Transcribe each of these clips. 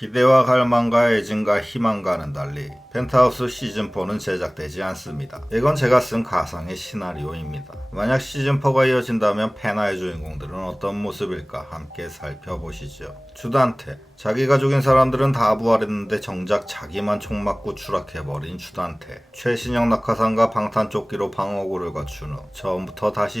기대와 갈망과 애증과 희망과는 달리 펜트하우스 시즌4는 제작되지 않습니다. 이건 제가 쓴 가상의 시나리오입니다. 만약 시즌4가 이어진다면 페나의 주인공들은 어떤 모습일까 함께 살펴보시죠. 주단태 자기가 죽인 사람들은 다 부활했는데 정작 자기만 총 맞고 추락해버린 주단태 최신형 낙하산과 방탄조끼로 방어구를 갖춘 후 처음부터 다시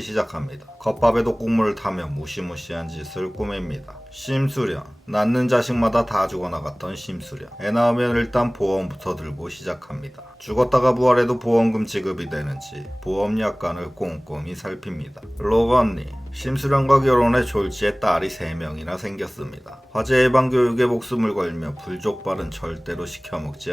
시작합니다. 겉밥에도 국물을 타며 무시무시한 짓을 꾸밉니다. 심수련 낳는 자식마다 다 죽어나갔던 심수련 애 낳으면 일단 보험부터 들고 시작합니다. 죽었다가 부활해도 보험금 지급이 되는지 보험 약관을 꼼꼼히 살핍니다. 로건니 심수련과 결혼해 졸지에 딸이 3명이나 생겼습니다. 화재 예방 교육에 목숨을 걸며 불족발은 절대로 시켜먹지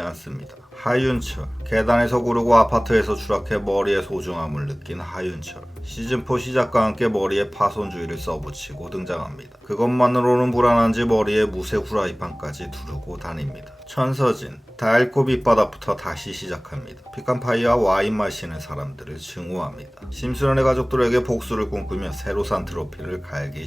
않습니다. 하윤철 계단에서 구르고 아파트에서 추락해 머리의 소중함을 느낀 하윤철 시즌4 시작과 함께 머리에 파손주의를 써붙이고 등장합니다. 그것만으로는 불안한지 머리에 무쇠 후라이판까지 두르고 다닙니다. 천서진 달코 밑바닥부터 다시 시작합니다. 피칸파이와 와인 마시는 사람들을 증오합니다. 심수련의 가족들에게 복수를 꿈꾸며 새로 산 트로피를 갈기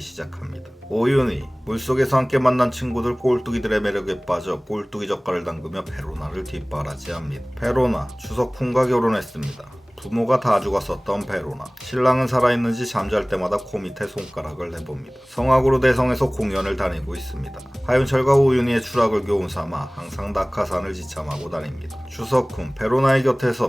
시작합니다. 오윤희 물속에서 함께 만난 친구들 꼴뚜기들의 매력에 빠져 꼴뚜기 젓갈을 담그며 페로나를 뒷바라지합니다. 페로나 추석훈과 결혼했습니다. 부모가 다 죽었었던 베로나. 신랑은 살아있는지 잠잘 때마다 코 밑에 손가락을 내봅니다. 성악으로 대성에서 공연을 다니고 있습니다. 하윤철과 오윤희의 추락을 교훈 삼아 항상 낙하산을 지참하고 다닙니다. 추석훈 베로나의 곁에서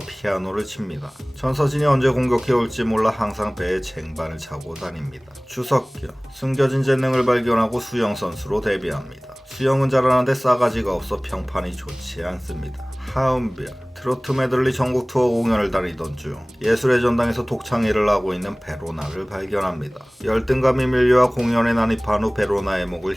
피아노를 칩니다. 천서진이 언제 공격해 올지 몰라 항상 배에 쟁반을 차고 다닙니다. 추석겨 숨겨진 재능을 발견하고 수영 선수로 데뷔합니다. 수영은 잘하는데 싸가지가 없어 평판이 좋지 않습니다. 하은별 트로트 메들리 전국 투어 공연을 다니던 중 예술의 전당에서 독창회를 하고 있는 베로나를 발견합니다. 열등감이 밀려와 공연에 난입한 후 베로나의 목을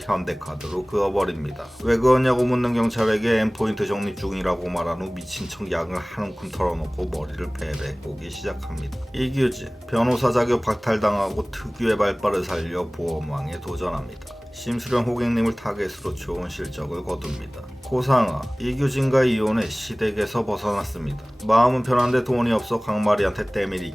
현대카드로 그어버립니다. 왜 그었냐고 묻는 경찰에게 end포인트 적립 중이라고 말한 후 미친 척 약을 한 움큼 털어놓고 머리를 베베 꼬기 시작합니다. 이규진 변호사 자격 박탈당하고 특유의 발발을 살려 보험왕에 도전합니다. 심수련 호객님을 타겟으로 좋은 실적을 거둡니다. 고상아, 이규진과 이혼해 시댁에서 벗어났습니다. 마음은 편한데 돈이 없어 강마리한테 때밀이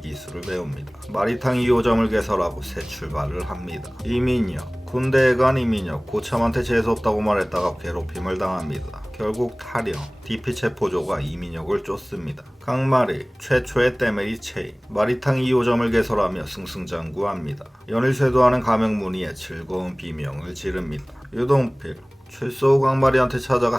기술을 배웁니다. 마리탕 2호점을 개설하고 새 출발을 합니다. 이민혁, 군대에 간 이민혁, 고참한테 재수없다고 말했다가 괴롭힘을 당합니다. 결국 탈영, DP 체포조가 이민혁을 쫓습니다. 강마리, 최초의 때밀이 체인, 마리탕 2호점을 개설하며 승승장구합니다. 연일 쇄도하는 가명문의에 즐거운 비명을 지릅니다. 유동필, 최소 강마리한테 찾아가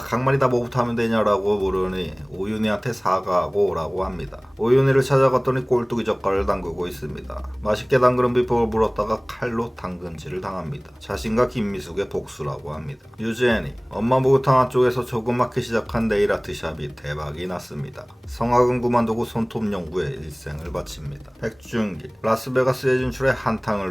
강마리다 뭐부터 하면 되냐라고 물으니 오윤희한테 사과하고 오라고 합니다. 오윤희를 찾아갔더니 꼴뚜기 젓갈을 담그고 있습니다. 맛있게 담그는 비법을 물었다가 칼로 당근질을 당합니다. 자신과 김미숙의 복수라고 합니다. 유재현이 엄마 목욕탕 쪽에서 조그맣게 시작한 네일아트 샵이 대박이 났습니다. 성악은 그만두고 손톱 연구에 일생을 바칩니다. 백준기 라스베가스에 진출해 한탕을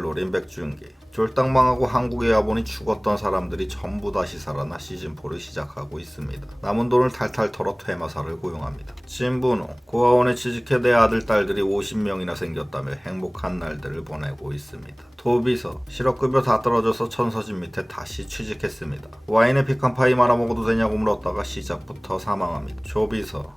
노린 백준기 졸당망하고 한국에 와보니 죽었던 사람들이 전부 다시 살아나 시즌4를 시작하고 있습니다. 남은 돈을 탈탈 털어 퇴마사를 고용합니다. 진분호, 고아원에 취직해 내 아들, 딸들이 50명이나 생겼다며 행복한 날들을 보내고 있습니다. 도비서, 실업급여 다 떨어져서 천서진 밑에 다시 취직했습니다. 와인에 피칸 파이 말아먹어도 되냐고 물었다가 시작부터 사망합니다. 조비서,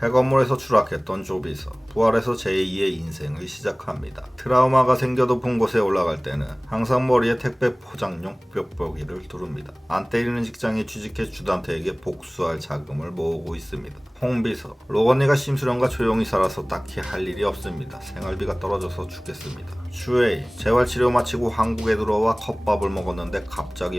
폐건물에서 추락했던 조비서, 부활해서 제2의 인생을 시작합니다. 트라우마가 생겨도 본 곳에 올라갈 때는 항상 머리에 택배 포장용 벽벽이를 두릅니다. 안 때리는 직장에 취직해 주단태에게 복수할 자금을 모으고 있습니다. 홍비서 로건니가 심수련과 조용히 살아서 딱히 할 일이 없습니다. 생활비가 떨어져서 죽겠습니다. 주웨이 재활치료 마치고 한국에 들어와 컵밥을 먹었는데 갑자기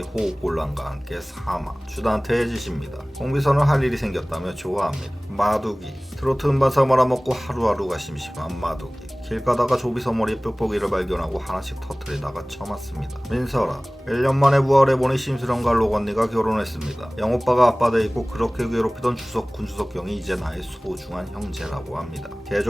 호흡곤란과 함께 사망. 주단태의 짓입니다. 홍비서는 할 일이 생겼다며 좋아합니다. 마두기 트로트 음반사 말아먹고 하루하루가 심심한 마두기 길 가다가 조비서 머리에 뼈뽀기를 발견하고 하나씩 터트리다가 쳐맞습니다. 민설아 1년 만에 부활해보니 심수련과 로건니가 결혼했습니다. 양오빠가 아빠 돼 있고 그렇게 괴롭히던 주석 군 주석경이 이제 나의 소중한 형제라고 합니다.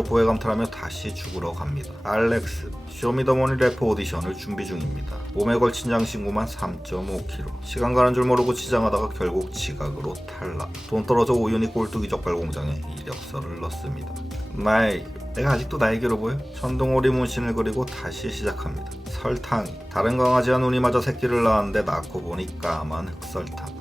고해 감탄하며 다시 죽으러 갑니다. 알렉스 쇼미더머니 래퍼 오디션을 준비 중입니다. 몸에 걸친 장신구만 3.5kg. 시간 가는 줄 모르고 지장하다가 결국 지각으로 탈락. 돈 떨어져 오윤희 꼴뚜기 젓갈 공장에 이력서를 넣습니다. 나의 내가 아직도 나에게로 보여? 천둥오리 문신을 그리고 다시 시작합니다. 설탕이 다른 강아지와 눈이 맞아 새끼를 낳았는데 낳고 보니 까만 흑설탕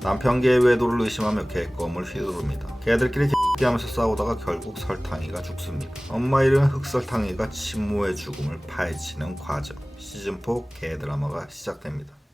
남편계의 외도를 의심하며 개껌을 휘두릅니다. 개들끼리 하면서 싸우다가 결국 설탕이가 죽습니다. 엄마 잃은 흑설탕이가 친모의 죽음을 파헤치는 과정 시즌4 개 드라마가 시작됩니다.